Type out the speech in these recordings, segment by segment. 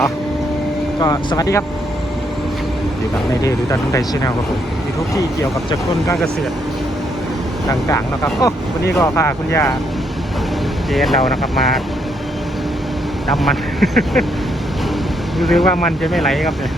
เอาก็สวัสดีครับอยู่กับในเทหรือตันทั้งไทยชแนลครับผมยูทูบที่เกี่ยวกับจักรกลการเกษตรต่างๆนะครับโอ้วันนี้ก็พาคุณย่าเจนเรานะครับมาดำมันรู้สึกว่ามันจะไม่ไหลครับเนี่ย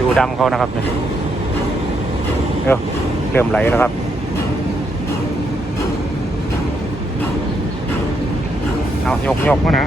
ดูดำเขานะครับเนี่ยเออเริ่มไหลแล้วครับ เอายกยกมานะ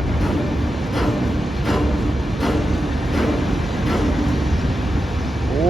โอ้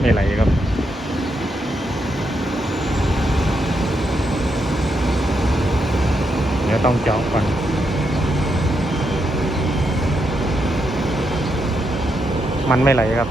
ไม่ไหลครับเดี๋ยวต้องเจาะก่อนมันไม่ไหลครับ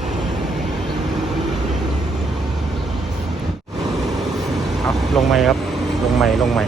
เอาลงใหม่ครับ ลงใหม่ลงใหม่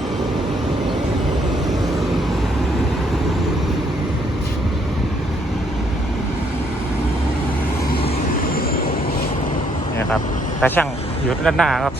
เนี่ยครับ ตาช่างอยู่ด้านหน้าครับ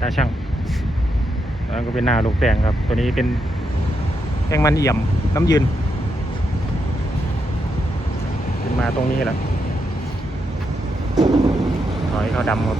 ตาช่างแล้วก็เป็นหน้าลูกแปลงครับ ตัวนี้เป็นแป้งมันเอี่ยมน้ำยืนขึ้นมาตรงนี้แหละถอยเขาดำครับ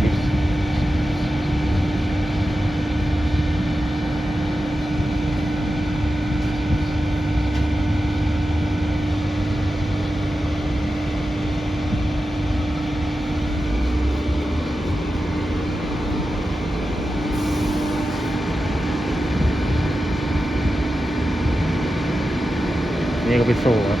นี่ก็เป็นโซ่ครับ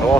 โอ้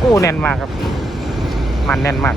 โอ้แน่นมากครับ มันแน่นมาก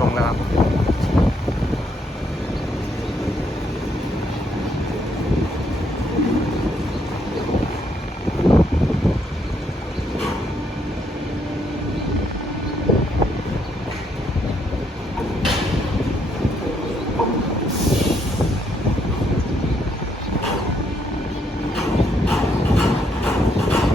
ลงแล้วครับ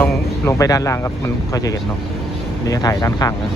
ลงลง ไปด้านล่างครับมันค่อยจะเห็นเนาะนี่ก็ถ่ายด้านข้างนะ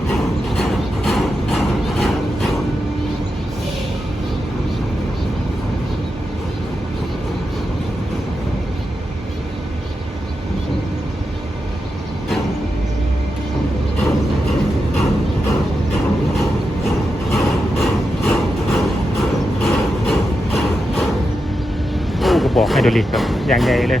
บอกไฮดรอลิกครับอย่างใหญ่เลย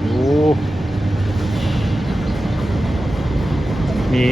โอ้มี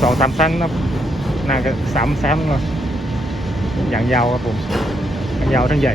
สองสามชั้นครับน่าจะสามชั้นเนาะอย่างยาวครับผมทั้งยาวทั้งใหญ่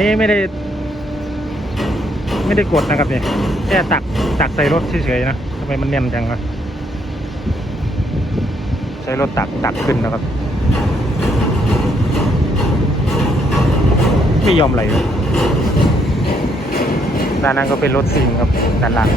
นี้ไม่ได้ ไม่ได้กดนะครับเนี่ยแค่ตักตักใส่รถเฉยๆนะทำไมมันเนียนจังวะใช้รถตักตักขึ้นนะครับ ไม่ยอมไหลเลยด้านนั้นก็เป็นรถซิงครับด้านหลัง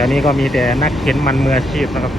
ดี๋ยวนี้ก็มีแต่นักเข็นมันมืออาชีพนะครับ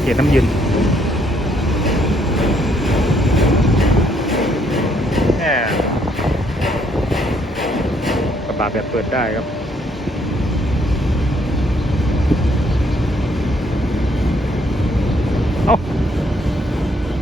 เขียนน้ำยืนแหมกระบะแบบเปิดได้ครับเอ้า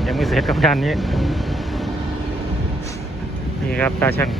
ยังไม่เสร็จกับด้านนี้ นี่ครับตาช่าง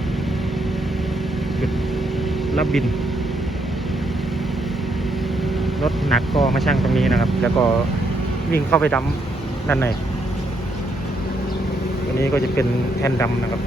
จุด รับบิน รถหนักก็มาช่างตรงนี้นะครับ แล้วก็วิ่งเข้าไปดำด้านในตัวนี้ก็จะเป็นแท่นดำนะครับ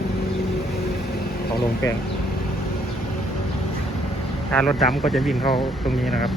ของลงแปลงถ้ารถดำก็จะวิ่งเข้าตรงนี้นะครับ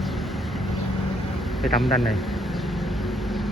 ไปดำด้านใน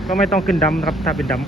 ก็ไม่ต้องขึ้นดำครับ ถ้าเป็นดำ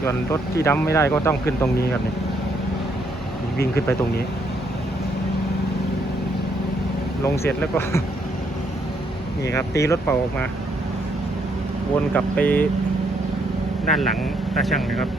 ส่วนรถที่ดำไม่ได้ก็ต้องขึ้นตรงนี้ครับนี่ วิ่งขึ้นไปตรงนี้ ลงเสร็จแล้วก็ นี่ครับ ตีรถเป่าออกมา วนกลับไปด้านหลังตาช่างนะครับ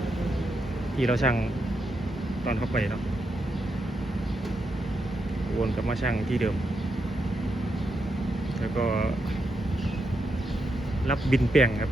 ที่เราช่างตอนเข้าไปเนาะวนกลับมาช่างที่เดิม แล้วก็ รับบินแปลงครับ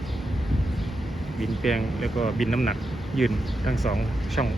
บินแปลงแล้วก็บินน้ำหนักยืนทั้งสองช่อง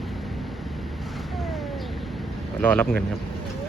รอรับเงินครับ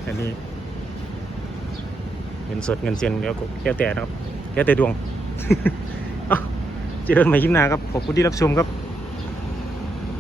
อันนี้ เงินสดเงินเซียนแล้วก็แล้วแต่นะครับแล้วแต่ดวงเจอกันใหม่คลิปหน้าครับ ขอบคุณที่รับชมครับ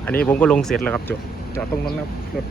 อันนี้ผมก็ลงเสร็จแล้วครับจอดจอดตรงนั้นครับรถ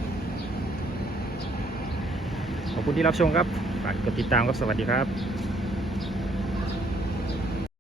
ขอบคุณที่รับชมครับฝากกดติดตามครับ สวัสดีครับ